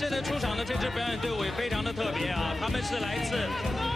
现在出场的这支表演队伍也非常的特别啊，他们是来自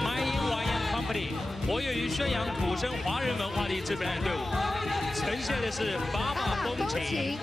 My In Wine Company，活跃于宣扬土生华人文化的一支表演队伍，呈现的是爸爸风情。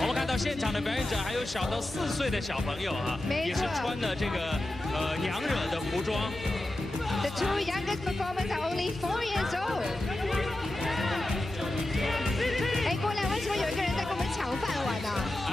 我们看到现场的表演者还有小到四岁的小朋友啊，也是穿的这个呃娘惹的服装。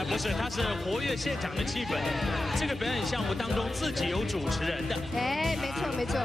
不是，他是活跃现场的气氛。这个表演项目当中自己有主持人的。哎，没错没错。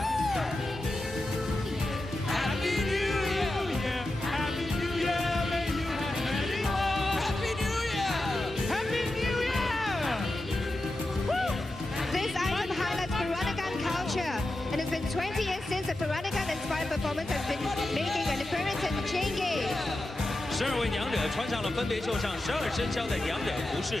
十二位娘惹穿上了分别绣上十二生肖的娘惹服饰。